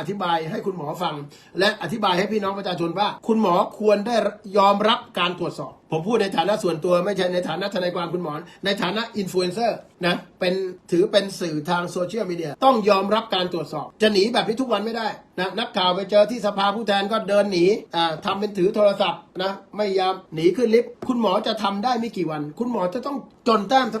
อธิบายให้คุณหมอฟัง และอธิบายให้พี่น้องประชาชนว่า คุณหมอควรได้ยอมรับการตรวจสอบ ผมพูดในฐานะส่วนตัวไม่ใช่ในฐานะทนายความคุณหมอ ในฐานะอินฟลูเอนเซอร์นะเป็นถือเป็นสื่อทางโซเชียลมีเดียต้องยอมรับการตรวจสอบ จะหนีแบบนี้ทุกวันไม่ได้นะนักข่าวไปเจอที่สภาผู้แทนก็เดินหนีอ่าทำเป็นถือโทรศัพท์นะไม่ยอมหนีขึ้นลิฟต์คุณหมอจะทำได้ไม่กี่วัน คุณหมอจะต้องจนแต้มสั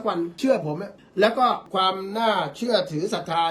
กวันเชื่อผมแล้วก็ความน่าเชื่อถือศรัทธา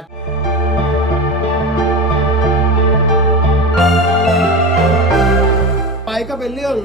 ก็เป็นเรื่อง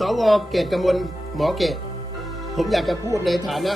สวเกตกมลหมอเกต ผมอยากจะพูดในฐานะ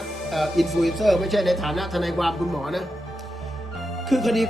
อินฟลูเอนเซอร์ไม่ใช่ในฐานะทนายความคุณหมอนะ คือคดี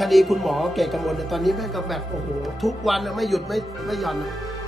คดีคุณหมอเกตกมลเนี่ยตอนนี้แม่งก็แบบโอ้โหทุกวันไม่หยุดไม่ไม่หย่อน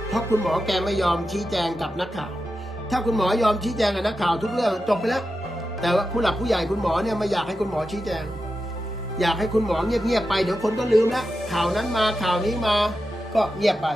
เพราะคุณหมอแกไม่ยอมชี้แจงกับนักข่าว ถ้าคุณหมอยอมชี้แจงกับนักข่าวทุกเรื่องจบไปแล้ว แต่ว่าผู้หลักผู้ใหญ่คุณหมอเนี่ยไม่อยากให้คุณหมอชี้แจง อยากให้คุณหมอเงียบๆไปเดี๋ยวคนก็ลืมแล้วข่าวนั้นมาข่าวนี้มาก็เงียบไป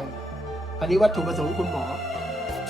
อันนี้วัตถุประสงค์คุณหมอ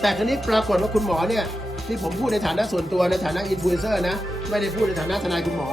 แต่ครั้นี้ปรากฏว่าคุณหมอเนี่ยที่ผมพูดในฐานะส่วนตัวในฐานะอินฟลูเอนเซอร์นะ ไม่ได้พูดในฐานะทนายคุณหมอ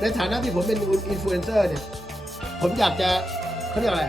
ในฐานะที่ผมเป็นอินฟลูเอนเซอร์เนี่ย ผมอยากจะเขาเรียกอะไร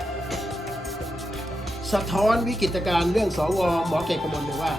สะท้อนวิกฤตการณ์เรื่องสวหมอเกตกมลเนี่ยว่า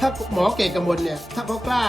ถ้าหมอเกตกมลเนี่ย ถ้าเขากล้า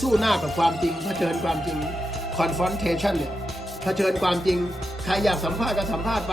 สู้หน้ากับความจริงเผชิญความจริง confrontation เนี่ยเผชิญความจริง ใครอยากสัมภาษณ์ก็สัมภาษณ์ไป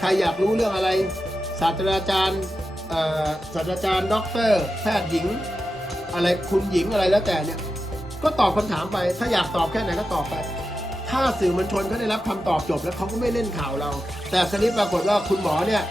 ใครอยากรู้เรื่องอะไร ศาสตราจารย์ศาสตราจารย์ด็อกเตอร์แพทย์หญิง อะไรคุณหญิงอะไรแล้วแต่เนี่ย ก็ตอบคำถามไป ถ้าอยากตอบแค่ไหนก็ตอบไป ถ้าสื่อมวลชนเขาได้รับคำตอบจบแล้วเขาก็ไม่เล่นข่าวเรา แต่ครั้นี้ปรากฏว่าคุณหมอเนี่ย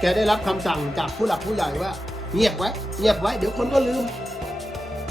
แกได้รับคำสั่งจากผู้หลักผู้ใหญ่ว่า เงียบไว้ เงียบไว้ เดี๋ยวคนก็ลืม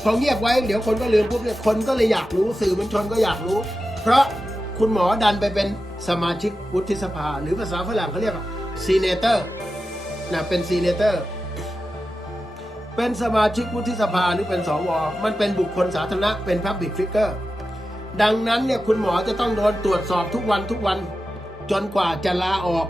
พอเงียบไว้เดี๋ยวคนก็ลืมปุ๊บเนี่ยคนก็เลยอยากรู้สื่อมวลชนก็อยากรู้ เพราะคุณหมอดันไปเป็นสมาชิกวุฒิสภา หรือภาษาฝรั่งเขาเรียกว่า ซีเนเตอร์นะเป็นซีเนเตอร์ เป็นสมาชิกวุฒิสภาหรือเป็นสวมันเป็นบุคคลสาธารณะเป็นพับบิ c ฟิกเกอร์ดังนั้นเนี่ยคุณหมอจะต้องโดนตรวจสอบทุกวันทุกวัน จนกว่าจะลาออก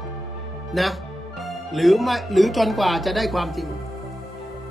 นะหรือไม่หรือจนกว่าจะได้ความจริง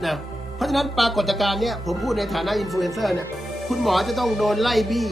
นะเพราะฉะนั้นปรากฏการณ์เนี้ยผมพูดในฐานะอินฟลูเอนเซอร์เนี่ยคุณหมอจะต้องโดนไล่บี้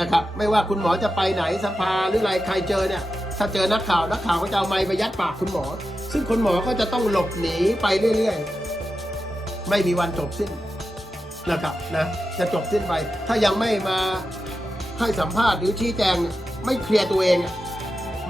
นะครับ ไม่ว่าคุณหมอจะไปไหนสภาหรืออะไรใครเจอเนี่ย ถ้าเจอนักข่าวนักข่าวก็จะเอาไม้ไปยัดปากคุณหมอ ซึ่งคุณหมอก็จะต้องหลบหนีไปเรื่อยๆ ไม่มีวันจบสิ้นนะครับนะจะจบสิ้นไป ถ้ายังไม่มาให้สัมภาษณ์หรือชี้แจงไม่เคลียร์ตัวเอง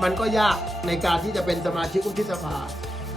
มันก็ยากในการที่จะเป็นสมาชิกวุฒิสภา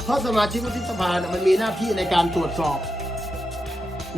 เพราะสมาชิกวุฒิสภาเนี่ยมันมีหน้าที่ในการตรวจสอบ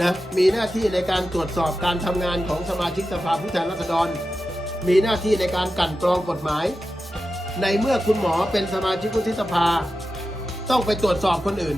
นะมีหน้าที่ในการตรวจสอบการทำงานของสมาชิกสภาผู้แทนราษฎร มีหน้าที่ในการกั่นกรองกฎหมาย ในเมื่อคุณหมอเป็นสมาชิกวุฒิสภา ต้องไปตรวจสอบคนอื่น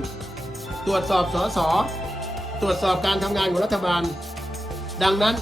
ตรวจสอบสสตรวจสอบการทำงานของรัฐบาล ดังนั้น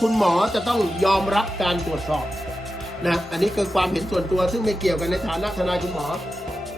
คุณหมอจะต้องยอมรับการตรวจสอบนะอันนี้คือความเห็นส่วนตัวซึ่งไม่เกี่ยวกันในฐานะทนายคุณหมอ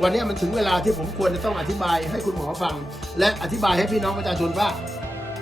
วันนี้มันถึงเวลาที่ผมควรจะต้องอธิบายให้คุณหมอฟัง และอธิบายให้พี่น้องประชาชนว่า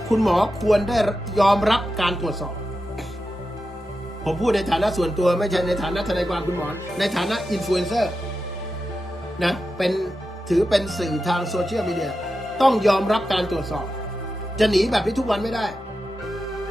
คุณหมอควรได้ยอมรับการตรวจสอบ ผมพูดในฐานะส่วนตัวไม่ใช่ในฐานะทนายความคุณหมอในฐานะอินฟลูเอนเซอร์นะเป็นถือเป็นสื่อทางโซเชียลมีเดียต้องยอมรับการตรวจสอบ จะหนีแบบนี้ทุกวันไม่ได้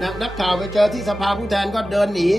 นะนักข่าวไปเจอที่สภาผู้แทนก็เดินหนี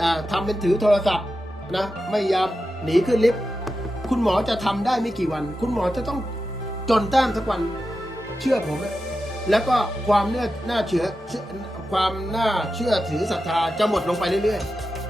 อ่าทำเป็นถือโทรศัพท์นะไม่ยอมหนีขึ้นลิฟต์คุณหมอจะทำได้ไม่กี่วัน คุณหมอจะต้องจนแต้มสักวันเชื่อผมนะ แล้วก็ความเน่าน่าเชื่อความน่าเชื่อถือศรัทธาจะหมดลงไปเรื่อย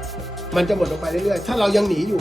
ๆ มันจะหมดลงไปเรื่อยๆ ถ้าเรายังหนีอยู่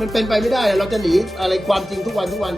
มันเป็นไปไม่ได้เราจะหนีอะไรความจริงทุกวันทุกวัน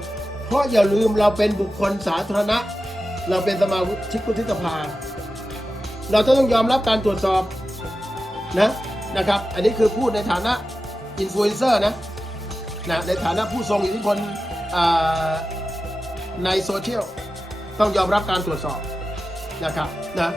เพราะอย่าลืมเราเป็นบุคคลสาธารณะ เราเป็นสมาชิกวุฒิสภาเราจะต้องยอมรับการตรวจสอบนะนะครับ อันนี้คือพูดในฐานะอินฟลูเอนเซอร์นะนะในฐานะผู้ทรงอิทธิพลในโซเชียล ต้องยอมรับการตรวจสอบนะครับนะ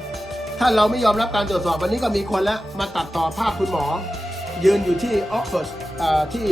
ถ้าเราไม่ยอมรับการตรวจสอบวันนี้ก็มีคนแล้วมาตัดต่อภาพคุณหมอ ยืนอยู่ที่ออกฟอร์ดที่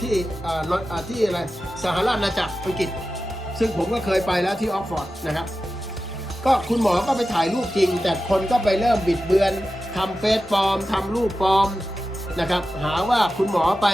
ที่อ่าลอนอ่าที่อะไรสหราชอาณาจักรอังกฤษ ซึ่งผมก็เคยไปแล้วที่ออกฟอร์ดนะครับก็คุณหมอก็ไปถ่ายรูปจริง แต่คนก็ไปเริ่มบิดเบือนทำเฟซปลอมทำรูปปลอมนะครับ หาว่าคุณหมอไป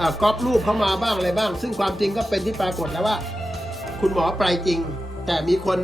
อก๊อปรูปเข้ามาบ้างอะไรบ้าง ซึ่งความจริงก็เป็นที่ปรากฏแล้วว่า คุณหมอไปจริง แต่มีคน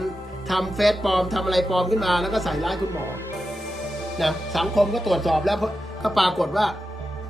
ทำเฟซปลอมทำอะไรปลอมขึ้นมา แล้วก็ใส่ร้ายคุณหมอนะสังคมก็ตรวจสอบแล้วก็ปรากฏว่า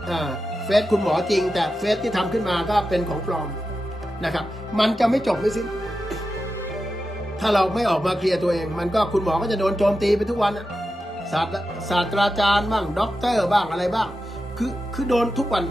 อ่าเฟซคุณหมอจริง แต่เฟซที่ทำขึ้นมาก็เป็นของปลอมนะครับ มันจะไม่จบไม่สิ้นถ้าเราไม่ออกมาเคลียร์ตัวเอง มันก็คุณหมอก็จะโดนโจมตีไปทุกวันอะศาสตราศาสตราจารย์บ้างด็อกเตอร์บ้างอะไรบ้าง คือคือโดนทุกวัน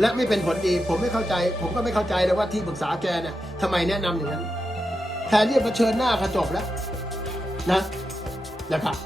และไม่เป็นผลดี ผมไม่เข้าใจ ผมก็ไม่เข้าใจเลยว่าที่ปรึกษาแกเนี่ยทำไมแนะนำอย่างนั้น แทนที่จะเผชิญหน้าก็จบแล้วนะนะครับ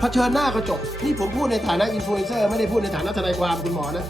เผชิญหน้าก็จบนี่ผมพูดในฐานะอินฟลูเอนเซอร์ไม่ได้พูดในฐานะทนายความคุณหมอนะ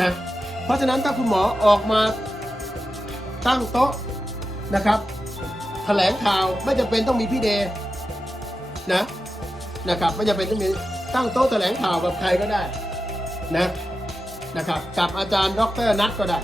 นะเพราะฉะนั้นถ้าคุณหมอออกมาตั้งโต๊ะนะครับแถลงข่าวไม่จำเป็นต้องมีพี่เดย์นะนะครับไม่จำเป็นต้องมีตั้งโต๊ะแถลงข่าวกับใครก็ได้นะนะครับกับอาจารย์ดรนัทก็ได้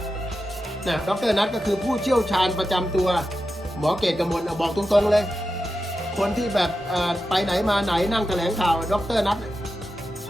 นะดรนัทก็คือผู้เชี่ยวชาญประจำตัว หมอเกตกมลบอกตรงๆเลย คนที่แบบไปไหนมาไหนนั่งแถลงข่าว ดรนัท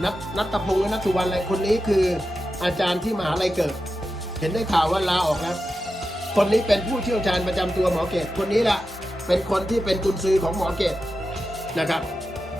นัทนัทพงศ์นัทสุวรรณอะไรคนนี้คืออาจารย์ที่มหาลัยเกิด เห็นได้ข่าวว่าลาออกแล้วคนนี้เป็นผู้เชี่ยวชาญประจำตัวหมอเกตคนนี้แหละเป็นคนที่เป็นกุญซือของหมอเกตนะครับ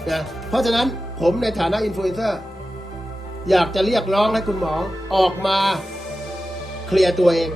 นะเพราะฉะนั้นผมในฐานะอินฟลูเอนเซอร์อยากจะเรียกร้องให้คุณหมอออกมาเคลียร์ตัวเอง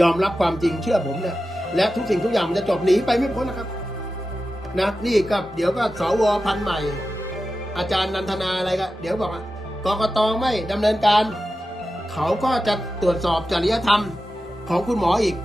ยอมรับความจริงเชื่อผมเนี่ย และทุกสิ่งทุกอย่างมันจะจบหนีไปไม่พ้นนะครับนะนี่กับเดี๋ยวก็สวพันธ์ใหม่ อาจารย์นันทนาอะไรก็เดี๋ยวบอกว่ากกตไม่ดำเนินการ เขาก็จะตรวจสอบจริยธรรมของคุณหมออีก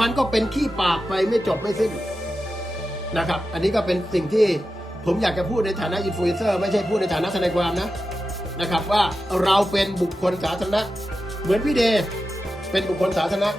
มันก็เป็นขี้ปากไปไม่จบไม่สิ้นนะครับ อันนี้ก็เป็นสิ่งที่ผมอยากจะพูดในฐานะอินฟลูเอนเซอร์ไม่ใช่พูดในฐานะทนายความนะนะครับว่าเราเป็นบุคคลสาธารณะ เหมือนพี่เดเป็นบุคคลสาธารณะ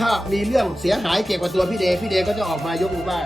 ถ้ามีเรื่องเสียหายเกี่ยวกับตัวพี่เดย์พี่เดย์ก็จะออกมายกมือไหว้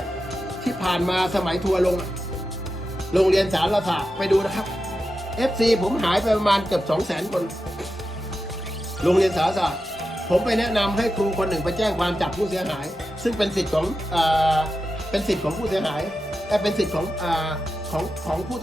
ที่ผ่านมาสมัยทัวร์ลง โรงเรียนสารศาสตร์ไปดูนะครับ FC ผมหายไปประมาณเกือบสองแสนคน โรงเรียนสารศาสตร์ผมไปแนะนำให้ครูคนหนึ่งไปแจ้งความจับผู้เสียหาย ซึ่งเป็นสิทธิ์ของอเป็นสิทธิ์ของผู้เสียหายแต่เป็นสิทธิ์ของอของของผู้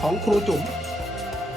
ของครูจุ๋ม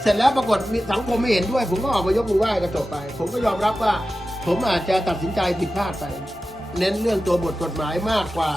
เสร็จแล้วปรากฏมีสังคมไม่เห็นด้วย ผมก็ออกมายกมือไหว้ก็จบไป ผมก็ยอมรับว่า ผมอาจจะตัดสินใจผิดพลาดไป เน้นเรื่องตัวบทกฎหมายมากกว่า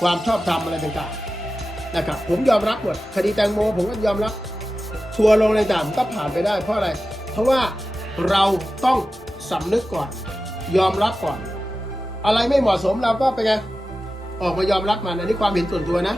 ความชอบธรรมอะไรต่างๆนะครับ ผมยอมรับหมดคดีแตงโมผมก็ยอมรับทัวร์ลงในต่างก็ผ่านไปได้เพราะอะไร เพราะว่าเราต้องสำนึกก่อน ยอมรับก่อน อะไรไม่เหมาะสมเราก็ไปไงออกมายอมรับมันอันนี้ความเห็นส่วนตัวนะ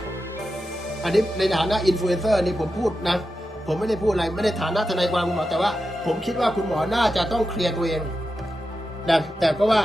อันนี้ในฐานะอินฟลูเอนเซอร์นี่ผมพูดนะ ผมไม่ได้พูดอะไรไม่ได้ฐานะทนายความคุณหมอแต่ว่า ผมคิดว่าคุณหมอน่าจะต้องเคลียร์ตัวเอง นะแต่ก็ว่า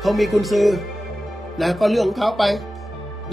เขามีคุณซื้อนะก็เรื่องของเขาไป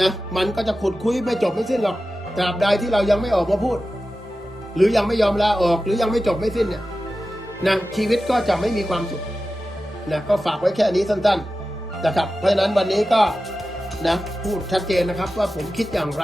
นะมันก็จะขุดคุยไม่จบไม่สิ้นหรอกตราบใดที่เรายังไม่ออกมาพูด หรือยังไม่ยอมลาออก หรือยังไม่จบไม่สิ้นเนี่ยนะชีวิตก็จะไม่มีความสุขนะก็ฝากไว้แค่นี้สั้นๆนะครับ เพราะฉะนั้นวันนี้ก็นะพูดชัดเจนนะครับว่าผมคิดอย่างไร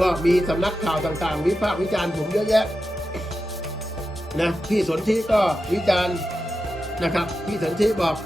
ก็มีสำนักข่าวต่างๆ วิพากษ์วิจารณ์ผมเยอะแยะนะพี่สนธิก็วิจารณ์ นะครับพี่สนธิบอก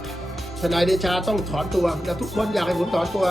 ทนายเดชาต้องถอนตัวนะทุกคนอยากให้ผมถอนตัว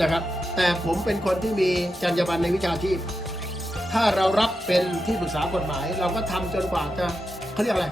นะครับ แต่ผมเป็นคนที่มีจรรยาบรรณในวิชาชีพ ถ้าเรารับเป็นที่ปรึกษากฎหมาย เราก็ทำจนกว่าจะเขาเรียกอะไร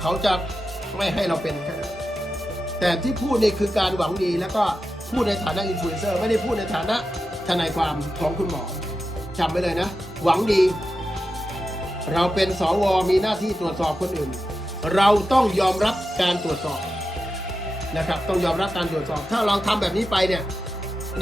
เขาจะไม่ให้เราเป็นแค่นั้นแต่ที่พูดนี่คือการหวังดี แล้วก็พูดในฐานะอินฟลูเอนเซอร์ไม่ได้พูดในฐานะทนายความของคุณหมอจำไว้เลยนะ หวังดี เราเป็นสวมีหน้าที่ตรวจสอบคนอื่น เราต้องยอมรับการตรวจสอบนะครับ ต้องยอมรับการตรวจสอบ ถ้าเราทำแบบนี้ไปเนี่ย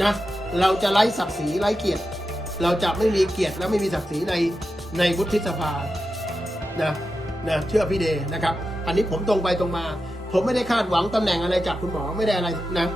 นะเราจะไร้ศักดิ์ศรีไร้เกียรติ เราจะไม่มีเกียรติและไม่มีศักดิ์ศรีในในวุฒิสภานะนะเชื่อพี่เดนะครับ อันนี้ผมตรงไปตรงมา ผมไม่ได้คาดหวังตำแหน่งอะไรจากคุณหมอไม่ได้อะไรนะ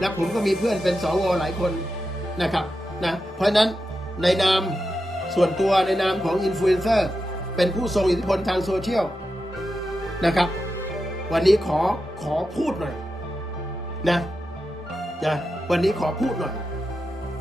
และผมก็มีเพื่อนเป็นสวหลายคนนะครับนะเพราะฉะนั้นในนามส่วนตัวในนามของอินฟลูเอนเซอร์เป็นผู้ทรงอิทธิพลทางโซเชียล นะครับ วันนี้ขอขอพูดหน่อยนะนะวันนี้ขอพูดหน่อย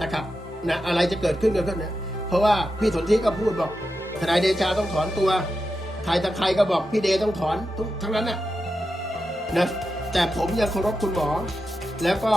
นะครับนะอะไรจะเกิดขึ้นเกิดขึ้นนะเพราะว่าพี่สนธิก็พูดบอกทนายเดชาต้องถอนตัวใครตะใครก็บอกพี่เดต้องถอนทุกทั้งนั้นนะนะแต่ผมยังเคารพคุณหมอ แล้วก็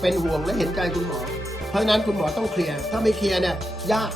เป็นห่วงและเห็นใจคุณหมอ เพราะฉะนั้นคุณหมอต้องเคลียร์ ถ้าไม่เคลียร์เนี่ยยาก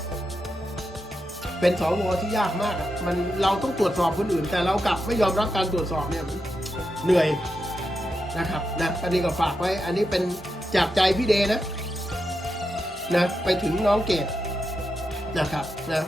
เป็นสวที่ยากมากอะมันเราต้องตรวจสอบคนอื่น แต่เรากลับไม่ยอมรับการตรวจสอบเนี่ยเหนื่อยนะครับนะอันนี้ก็ฝากไว้ อันนี้เป็นจากใจพี่เดนะนะไปถึงน้องเกดนะครับนะ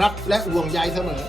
รักและห่วงใยเสมอ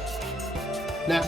นะ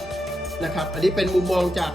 นะครับ อันนี้เป็นมุมมองจาก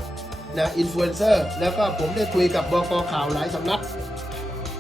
นะอินฟลูเอนเซอร์แล้วก็ผมได้คุยกับบกข่าวหลายสำนัก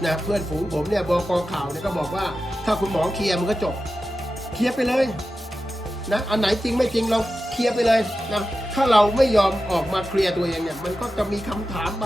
นะเพื่อนฝูงผมเนี่ยบกข่าวเนี่ยก็บอกว่า ถ้าคุณหมอเคลียร์มันก็จบ เคลียร์ไปเลยนะอันไหนจริงไม่จริงเราเคลียร์ไปเลยนะถ้าเราไม่ยอมออกมาเคลียร์ตัวเองเนี่ยมันก็จะมีคำถามไป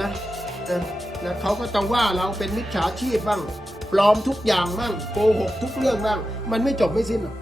นะนะนะเขาก็จะว่าเราเป็นมิจฉาชีพบ้างปลอมทุกอย่างบ้างโกหกทุกเรื่องบ้างมันไม่จบไม่สิ้นหรอก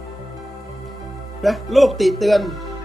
นะโลกติเตือน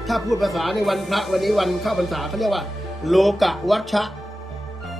ถ้าพูดภาษาในวันพระวันนี้วันเข้าพรรษาเขาเรียกว่า โลกะวัชชะ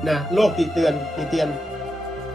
นะโลกติเตือนติเตียน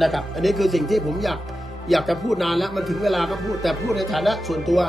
นะครับ อันนี้คือสิ่งที่ผมอยาก อยากจะพูดนานแล้วมันถึงเวลาก็พูดแต่พูดในฐานะส่วนตัว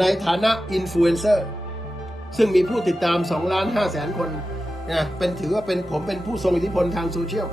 ในฐานะอินฟลูเอนเซอร์ซึ่งมีผู้ติดตาม2ล้าน5แสนคนนะเป็นถือว่าเป็นผมเป็นผู้ทรงอิทธิพลทางโซเชียล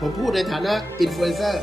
ผมพูดในฐานะอินฟลูเอนเซอร์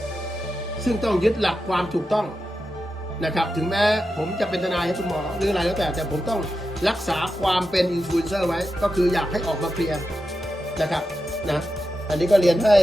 ซึ่งต้องยึดหลักความถูกต้องนะครับถึงแม้ผมจะเป็นทนายให้คุณหมอหรืออะไรแล้วแต่แต่ผมต้องรักษาความเป็นอินฟลูเอนเซอร์ไว้ ก็คืออยากให้ออกมาเคลียร์นะครับนะอันนี้ก็เรียนให้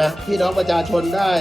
นะพี่น้องประชาชนได้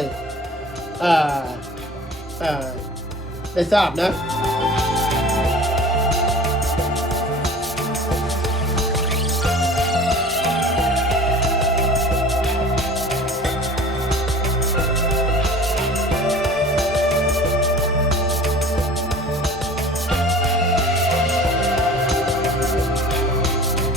ได้ทราบนะ